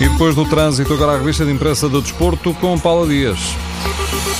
E depois do trânsito, agora a revista de imprensa do desporto com Paula Dias.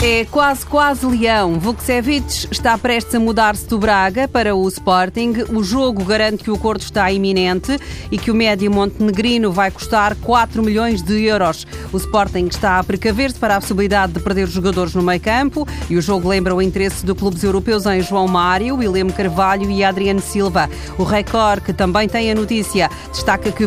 É quase, quase leão. Vukcevic está prestes a mudar-se do Braga para o Sporting. O jogo garante que o acordo está iminente e que o médio montenegrino vai custar 4 milhões de euros. O Sporting está a precaver-se para a possibilidade de perder os jogadores no meio campo e o jogo lembra o interesse de clubes europeus em João Mário, William Carvalho e Adriano Silva. O Record, que também tem a notícia, destaca que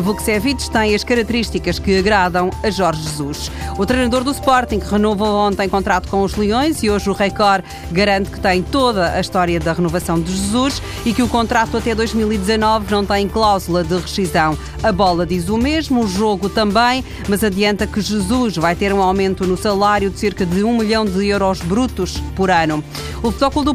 Vukcevic tem as características que agradam a Jorge Jesus. O treinador do Sporting renovou ontem contrato com os Leões e hoje o Record garante que tem toda a história da renovação de Jesus e que o contrato até 2019 não tem cláusula de rescisão. A bola diz o mesmo, o jogo também, mas adianta que Jesus vai ter um aumento no salário de cerca de 1 milhão de euros brutos por ano. O Futebol do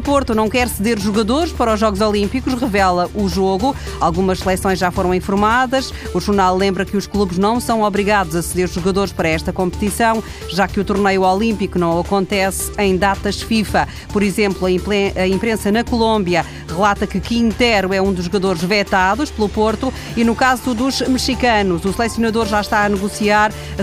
Porto não quer ceder jogadores para os Jogos Olímpicos, revela o jogo. Algumas seleções já foram informadas. O jornal lembra que os clubes não são obrigados a ceder jogadores para esta competição, já que o torneio olímpico não acontece em datas FIFA. Por exemplo, a imprensa na Colômbia relata que Quintero é um dos jogadores vetados pelo Porto e no caso dos mexicanos, o selecionador já está a negociar a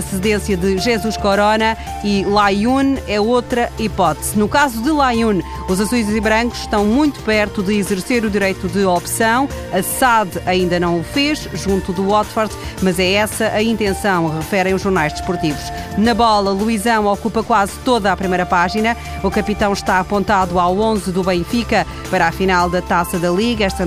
cedência de Jesus Corona e Layun é outra hipótese. No caso de Layun, os azuis e brancos estão muito perto de exercer o direito de opção. A SAD ainda não o fez, junto do Watford, mas é essa a intenção, referem os jornais desportivos. Na bola, Luizão ocupa quase toda a primeira página. O capitão está apontado ao 11 do Benfica para a final da Taça da Liga, esta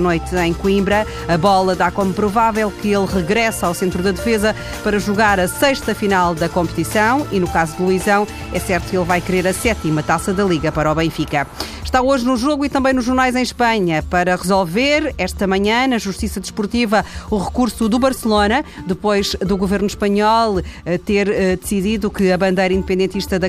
noite em Coimbra. A bola dá como provável que ele regresse ao centro da defesa para jogar a sexta final da competição e, no caso de Luizão, é certo que ele vai querer a sétima Taça da Liga para o Benfica. Está hoje no jogo e também nos jornais em Espanha para resolver esta manhã na Justiça Desportiva o recurso do Barcelona, depois do governo espanhol eh, ter eh, decidido que a bandeira independentista da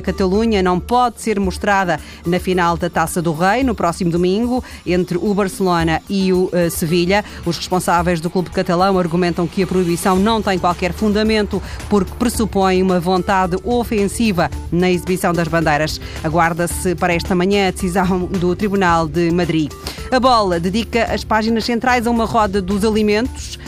Catalunha não pode ser mostrada na final da Taça do Rei no próximo domingo entre o Barcelona e o uh, Sevilha. Os responsáveis do clube catalão argumentam que a proibição não tem qualquer fundamento porque pressupõe uma vontade ofensiva na exibição das bandeiras. Aguarda-se para esta manhã a decisão do Tribunal de Madrid. A bola dedica as páginas centrais a uma roda dos alimentos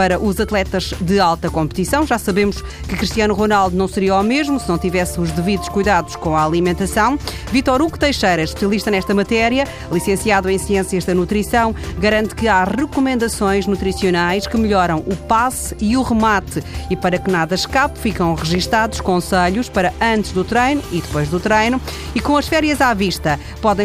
para os atletas de alta competição. Já sabemos que Cristiano Ronaldo não seria o mesmo se não tivesse os devidos cuidados com a alimentação. Vitor Hugo Teixeira, especialista nesta matéria, licenciado em Ciências da Nutrição, garante que há recomendações nutricionais que melhoram o passe e o remate. E para que nada escape, ficam registados conselhos para antes do treino e depois do treino. E com as férias à vista, podem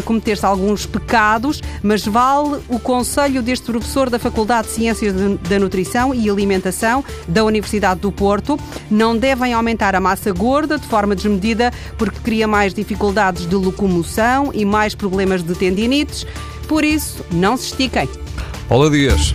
cometer-se alguns pecados, mas vale o conselho deste professor da Faculdade de Ciências da Nutrição Nutrição e Alimentação da Universidade do Porto. Não devem aumentar a massa gorda de forma desmedida porque cria mais dificuldades de locomoção e mais problemas de tendinites. Por isso, não se estiquem. Olá, Dias.